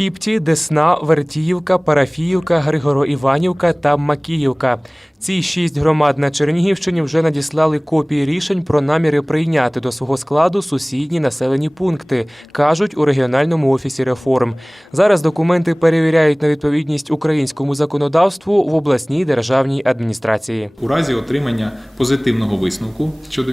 Кіпті, Десна, Вертіївка, Парафіївка, Григоро-Іванівка та Макіївка. Ці шість громад на Чернігівщині вже надіслали копії рішень про наміри прийняти до свого складу сусідні населені пункти, кажуть у регіональному офісі реформ. Зараз документи перевіряють на відповідність українському законодавству в обласній державній адміністрації. У разі отримання позитивного висновку щодо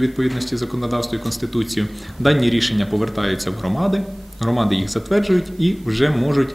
відповідності законодавству і конституції, дані рішення повертаються в громади, громади їх затверджують і вже можуть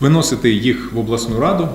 виносити їх в обласну раду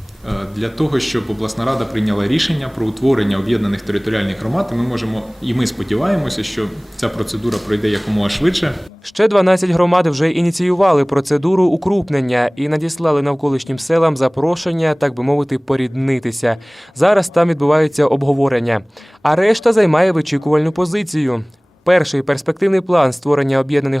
е, для того, щоб обласна рада прийняла рішення про утворення об'єднаних територіальних громад. Ми можемо і ми сподіваємося, що ця процедура пройде якомога швидше. Ще 12 громад вже ініціювали процедуру укрупнення і надіслали навколишнім селам запрошення, так би мовити, поріднитися. Зараз там відбуваються обговорення. А решта займає вичікувальну позицію. Перший перспективний план створення об'єднаних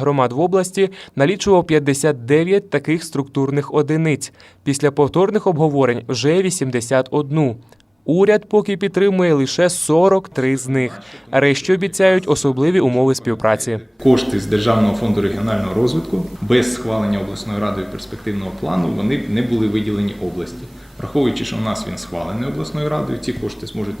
громад в області налічував 59 таких структурних одиниць. Після повторних обговорень вже 81. Уряд поки підтримує лише 43 з них. Решті обіцяють особливі умови співпраці. Кошти з Державного фонду регіонального розвитку без схвалення обласною радою перспективного плану вони не були виділені області. Враховуючи, що у нас він схвалений обласною радою, ці кошти зможуть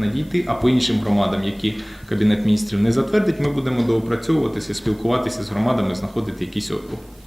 надійти. А по іншим громадам, які кабінет міністрів не затвердить, ми будемо доопрацьовуватися, спілкуватися з громадами, знаходити якийсь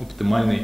оптимальний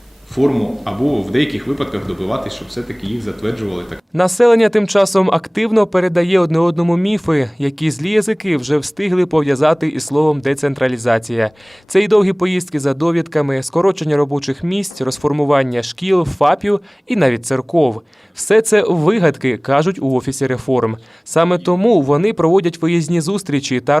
форму або в деяких випадках добиватися, щоб все-таки їх затверджували так. Населення тим часом активно передає одне одному міфи, які злі язики вже встигли пов'язати із словом децентралізація. Це й довгі поїздки за довідками, скорочення робочих місць, розформування шкіл, ФАПів і навіть церков. Все це вигадки, кажуть у офісі реформ. Саме тому вони проводять виїзні зустрічі та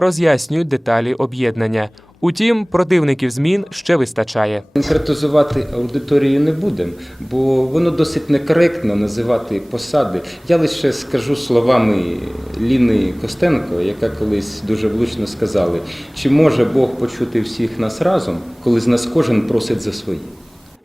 роз'яснюють деталі об'єднання. Утім, противників змін ще вистачає. Конкретизувати аудиторію не будемо, бо воно досить некоректно називати посади. Я лише скажу словами Ліни Костенко, яка колись дуже влучно сказала, чи може Бог почути всіх нас разом, коли з нас кожен просить за свої.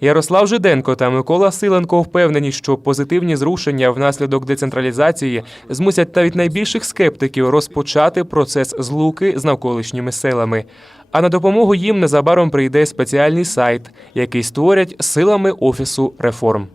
Ярослав Жиденко та Микола Силенко впевнені, що позитивні зрушення внаслідок децентралізації змусять навіть найбільших скептиків розпочати процес злуки з навколишніми селами. А на допомогу їм незабаром прийде спеціальний сайт, який створять силами офісу реформ.